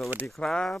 สวัสดีครับ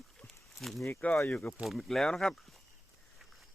วันนี้ก็อยู่กับผมอีกแล้วนะครับ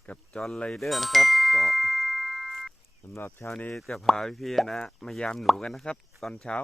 กับจอห์นไรเดอร์นะครับก็สำหรับเช้านี้จะพาพี่ๆนะ มายามหนูกันนะครับ ตอนเช้า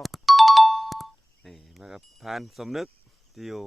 นี่มากับพานสมนึกที่อยู่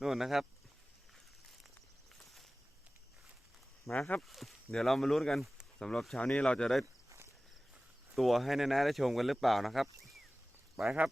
นู่นนะครับ มาครับ เดี๋ยวเรามาลุ้นกันสำหรับเช้านี้เราจะได้ตัวให้นานาได้ชมกันหรือเปล่านะครับ ไปครับ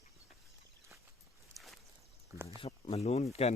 นะครับมาลุ้นกัน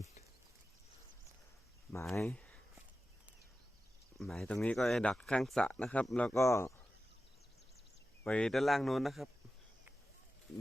หมาย หมายตรงนี้ก็จะดักข้างสะนะครับ แล้วก็ ไปด้านล่างโน้นนะครับ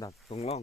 ดักตรงร่อง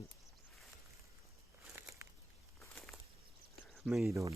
ไม่โดน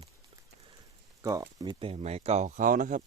ก็มีแต่หมายเก่าเขานะครับ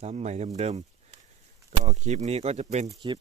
ซ้ำใหม่เดิมๆ ก็คลิปนี้ก็จะเป็นคลิป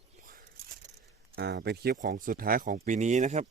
อ่า เป็นคลิปของสุดท้ายของปีนี้นะครับ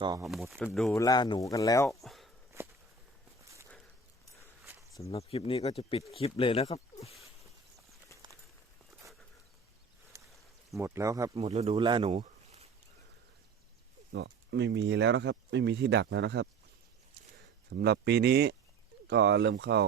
ก็หมดฤดูล่าหนูกันแล้วสำหรับคลิปนี้ก็จะปิดคลิปเลยนะครับ หมดแล้วครับ หมดฤดูล่าหนูก็ไม่มีแล้วนะครับ ไม่มีที่ดักแล้วนะครับสำหรับปีนี้ก็เริ่มเข้า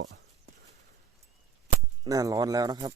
หน้าร้อนแล้วนะครับ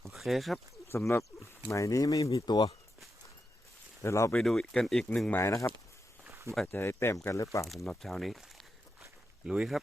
โอเคครับสำหรับหมายนี้ไม่มีตัว ดี๋ยวเราไปดูกันอีกหนึ่งหมายนะครับว่าจะได้แต้มกันหรือเปล่าสำหรับเช้านี้ ลุยครับ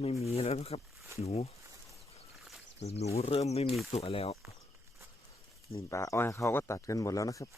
ไม่มีแล้วนะครับ หนู หนูเริ่มไม่มีตัวแล้วนี่ปลาอ้อยเขาก็ตัดกันหมดแล้วนะครับ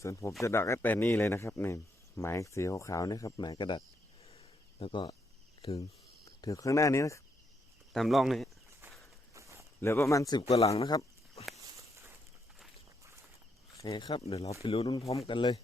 ส่วนผมจะดักไอ้แต่นี่เลยนะครับนี่หมายสีขาวๆนี่ยครับหมายกระดาษแล้วก็ถึงถึงข้างหน้านี้นะครับตามร่องนี้เหลือประมาณสิบกว่าหลังนะครับโอเคครับเดี๋ยวเราไปรู้นุ่นพร้อมกันเลย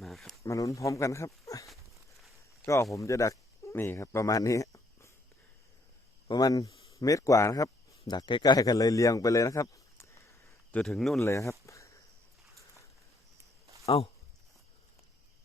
มาครับมาลุ้นพร้อมกันครับ ก็ผมจะดักนี่ครับประมาณนี้ ประมาณเมตรกว่านะครับ ดักใกล้ๆกันเลยเรียงไปเลยนะครับจนถึงนู่นเลยนะครับ เอา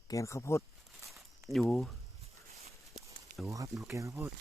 แกนข้าวโพดอยู่ดูครับดูแกนข้าวโพด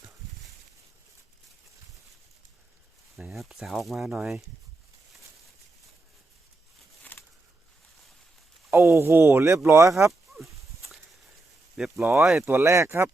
ไหนครับสาวออกมาหน่อย โอ้โห เรียบร้อยครับ เรียบร้อยตัวแรกครับ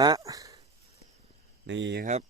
นะ นี่ครับ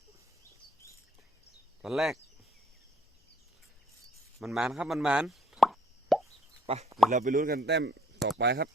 ตัวแรก มันมานครับมันมานไปเดี๋ยวเราไปลุ้นกันแต้มต่อไปครับ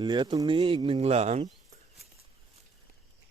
เหลือตรงนี้อีกหนึ่งหลัง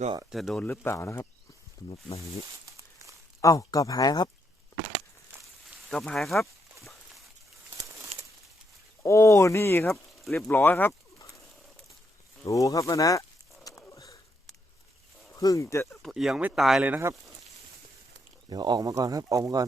ก็จะโดนหรือเปล่านะครับสำหรับหมายนี้เอ้ากลับหายครับ กลับหายครับ โอ้นี่ครับ เรียบร้อยครับ ดูครับนะนะ เพิ่งจะยังไม่ตายเลยนะครับ เดี๋ยวออกมาก่อนครับ ออกมาก่อน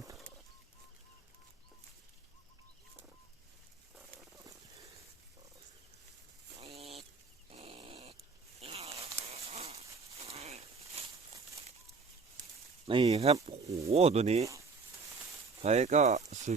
นี่ครับโหตัวนี้ไซส์ก็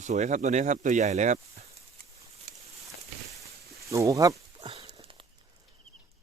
สวยๆครับตัวนี้ครับ ตัวใหญ่เลยครับหนูครับ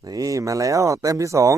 นี่มาแล้วแต้มที่สอง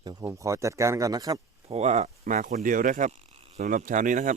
เดี๋ยวผมขอจัดการก่อนนะครับ เพราะว่ามาคนเดียวด้วยครับสำหรับเช้านี้นะครับ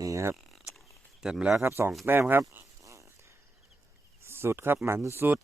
นี่ครับ จัดมาแล้วครับสองแต้มครับ สุดครับหมันสุด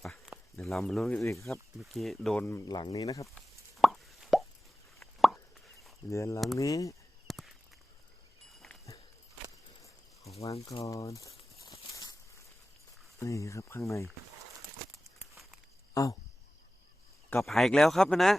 ไปเดี๋ยวเรามาลุ้นกันอีกครับ เมื่อกี้โดนหลังนี้นะครับเรียนหลังนี้ ขอวางก่อน นี่ครับข้างใน เอา้า กลับหายอีกแล้วครับนะ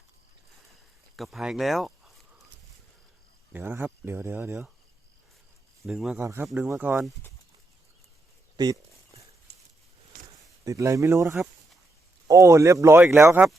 กลับหายอีกแล้ว เดี๋ยวนะครับ เดี๋ยวเดี๋ยวเดี๋ยวดึงมาก่อนครับ ดึงมาก่อน ติด ติดอะไรไม่รู้นะครับ โอ้เรียบร้อยอีกแล้วครับ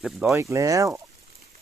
เรียบร้อยอีกแล้ว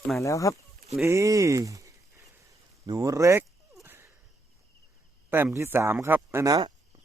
มาแล้วครับ นี่หนูเล็กแต้มที่สามครับนะนะ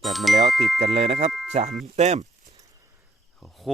จัดมาแล้วติดกันเลยนะครับสามแต้มโอ้โห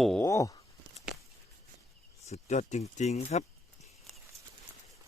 สุดยอดจริง ๆครับ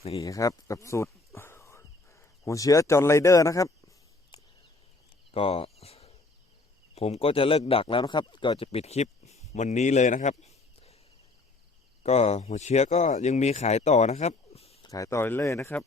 นี่ครับกับสูตรหัวเชื้อจอห์นไรเดอร์นะครับ ก็ ผมก็จะเลิกดักแล้วนะครับ ก็จะปิดคลิปวันนี้เลยนะครับ ก็หัวเชื้อก็ยังมีขายต่อนะครับ ขายต่อเรื่อยๆนะครับ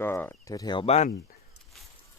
ก็แถวๆบ้าน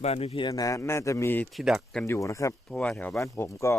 บ้านพี่พี่ๆนะน่าจะมีที่ดักกันอยู่นะครับ เพราะว่าแถวบ้านผมก็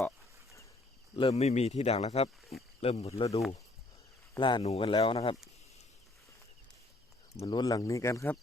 เริ่มไม่มีที่ดักแล้วครับ เริ่มหมดฤดู ล่าหนูกันแล้วนะครับมาลุ้นหลังนี้กันครับ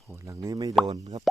โหหลังนี้ไม่โดนครับ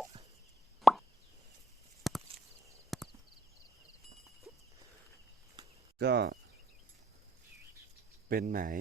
ก็ เป็นหมาย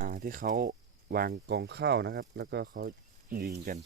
อ่าที่เขาวางกองข้าวนะครับ แล้วก็เขายิงกัน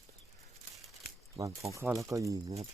วางกองข้าวแล้วก็ยิงนะครับ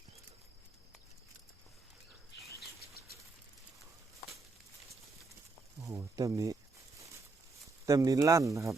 โอ้โหเต็มนี้ เต็มนี้ลั่นนะครับ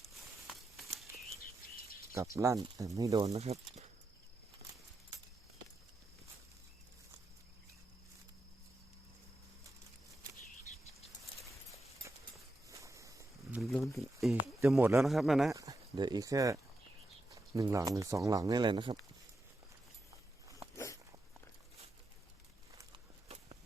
กับลั่นแต่ไม่โดนนะครับ มันล้นกันอีกจะหมดแล้วนะครับนะนะ เดี๋ยวอีกแค่หนึ่งหลังหรือสองหลังนี่แหละนะครับ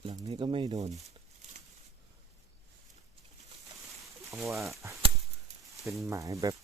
หลังนี้ก็ไม่โดน เพราะว่า เป็นหมายแบบ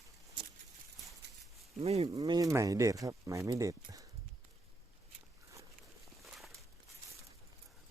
ไม่ไม่หมายเด็ดครับ หมายไม่เด็ด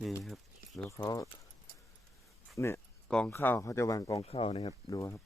นี่ครับดูเขาเนี่ยกองข้าวเขาจะวางกองข้าวนะครับ ดูครับ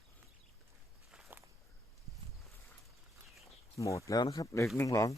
หมดแล้วนะครับเด็กหนึ่งหลัง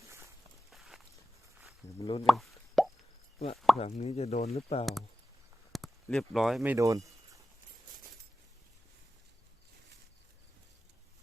เดี๋ยวมาลุ้นกันว่าหลังนี้จะโดนหรือเปล่า เรียบร้อยไม่โดน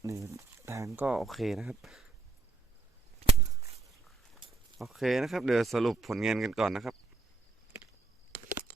นี่ทางก็โอเคนะครับ โอเคนะครับ เดี๋ยวสรุปผลงานกันก่อนนะครับ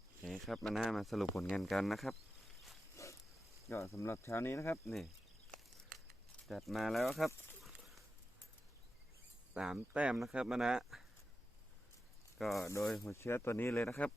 โอเคครับมาหน้ามาสรุปผลงานกันนะครับก็สำหรับเช้านี้นะครับนี่ จัดมาแล้วครับสามแต้มนะครับมานะก็โดยหัวเชื้อตัวนี้เลยนะครับ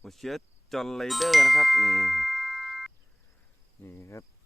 หัวเชื้อจอนไรเดอร์นะครับนี่นี่ครับ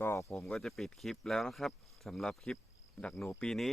ก็ผมก็จะปิดคลิปแล้วนะครับสำหรับคลิปดักหนูปีนี้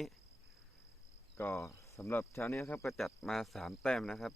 ก็สำหรับเช้านี้ครับก็จัดมาสามแต้มนะครับ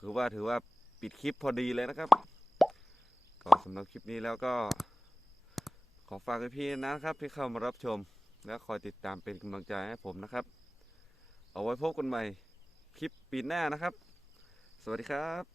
คือว่าถือว่าปิดคลิปพอดีเลยนะครับ ก็สำหรับคลิปนี้แล้วก็ ขอฝากพี่นะครับที่เข้ามารับชม และคอยติดตามเป็นกำลังใจให้ผมนะครับ เอาไว้พบกันใหม่คลิปปีหน้านะครับ สวัสดีครับ